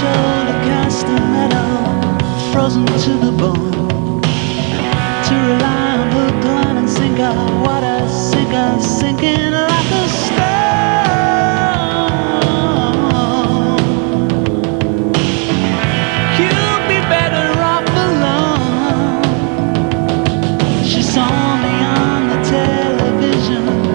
shoulder cast a metal, frozen to the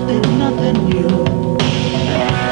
nothing, new.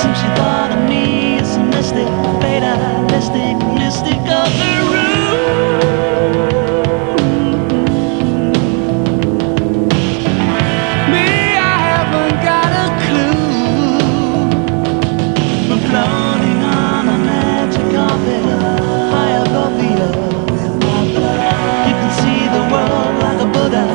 Since you thought of me, it's a mystic, fatalistic.